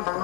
down.